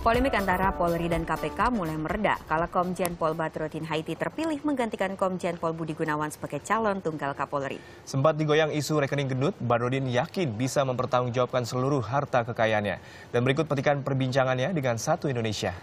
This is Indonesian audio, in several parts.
Polemik antara Polri dan KPK mulai mereda kala Komjen Pol Badrodin Haiti terpilih menggantikan Komjen Pol Budi Gunawan sebagai calon tunggal Kapolri. Sempat digoyang isu rekening gendut, Badrodin yakin bisa mempertanggungjawabkan seluruh harta kekayaannya. Dan berikut petikan perbincangannya dengan Satu Indonesia.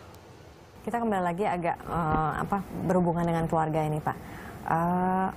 Kita kembali lagi agak uh, apa berhubungan dengan keluarga ini, Pak. Uh,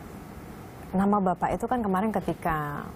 nama Bapak itu kan kemarin ketika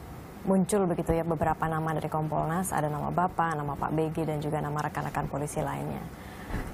muncul begitu ya beberapa nama dari Kompolnas, ada nama Bapak, nama Pak BG dan juga nama rekan-rekan polisi lainnya.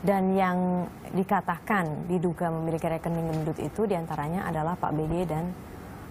Dan yang dikatakan diduga memiliki rekening gendut itu di antaranya adalah Pak BG dan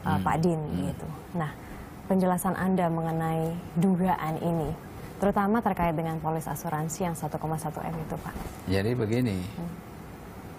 uh, hmm. Pak Din hmm. gitu. Nah, penjelasan Anda mengenai dugaan ini, terutama terkait dengan polis asuransi yang 1,1 M itu Pak. Jadi begini, hmm.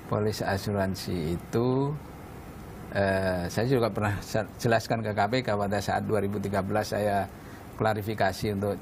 polis asuransi itu eh, saya juga pernah jelaskan ke KPK pada saat 2013 saya klarifikasi untuk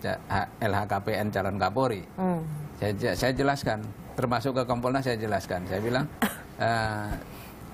LHKPN calon Kapolri. Hmm. Saya, saya jelaskan, termasuk ke Kompolnas saya jelaskan. Saya bilang eh,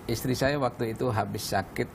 istri saya waktu itu habis sakit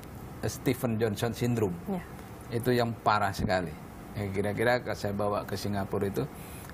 Stephen Johnson syndrome. Yeah. Itu yang parah sekali. Kira-kira saya bawa ke Singapura itu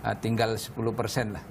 uh, tinggal 10 persen lah.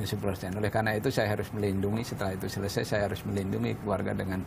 10%. Oleh karena itu saya harus melindungi setelah itu selesai saya harus melindungi keluarga dengan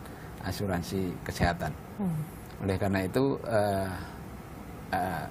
asuransi kesehatan. Hmm. Oleh karena itu uh, uh,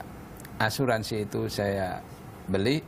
asuransi itu saya beli,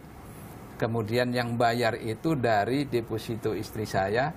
kemudian yang bayar itu dari deposito istri saya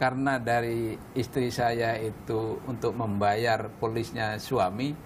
karena dari istri saya itu untuk membayar polisnya suami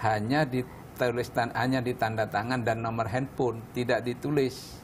hanya ditulis hanya ditanda tangan dan nomor handphone tidak ditulis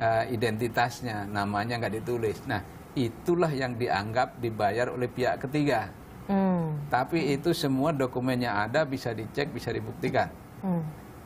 uh, identitasnya, namanya nggak ditulis. Nah, itulah yang dianggap dibayar oleh pihak ketiga. Hmm. Tapi itu semua dokumennya ada, bisa dicek, bisa dibuktikan. Hmm.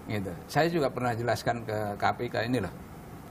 Gitu. Saya juga pernah jelaskan ke KPK ini loh.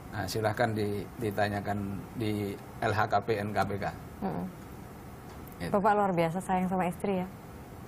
Nah, silahkan ditanyakan di LHKPN KPK. Hmm. Gitu. Bapak luar biasa sayang sama istri ya.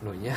Loh ya.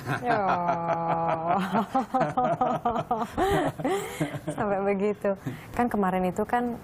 Sampai begitu. Kan kemarin itu kan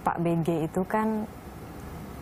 Pak BG itu kan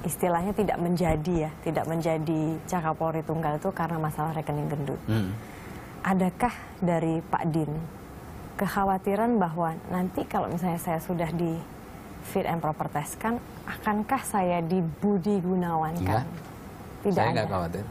istilahnya tidak menjadi ya, tidak menjadi Cakapolri Tunggal itu karena masalah rekening gendut. Hmm. Adakah dari Pak Din kekhawatiran bahwa nanti kalau misalnya saya sudah di fit and proper test kan, akankah saya dibudi gunawan kan? Tidak saya nggak khawatir.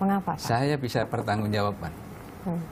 Mengapa Pak? Saya bisa pertanggungjawaban. Hmm.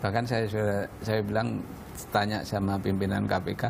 Bahkan saya sudah saya bilang tanya sama pimpinan KPK,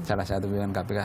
salah satu pimpinan KPK.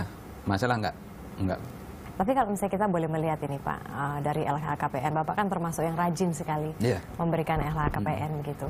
Masalah enggak enggak tapi kalau misalnya kita boleh melihat ini Pak uh, dari LHKPN Bapak kan termasuk yang rajin sekali yeah. memberikan LHKPN hmm. gitu.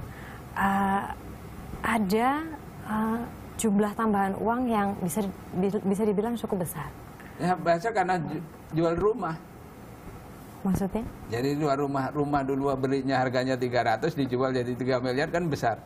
Uh, ada uh, jumlah tambahan uang yang bisa bisa dibilang cukup besar? Ya besar karena jual rumah. Maksudnya? Jadi jual rumah rumah dulu belinya harganya 300 dijual jadi 3 miliar kan besar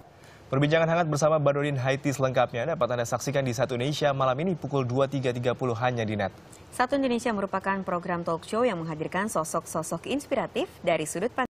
Perbincangan hangat bersama Badrodin Haiti selengkapnya dapat Anda saksikan di Satu Indonesia malam ini pukul 23.30 hanya di net. Satu Indonesia merupakan program talk show yang menghadirkan sosok-sosok inspiratif dari sudut pandang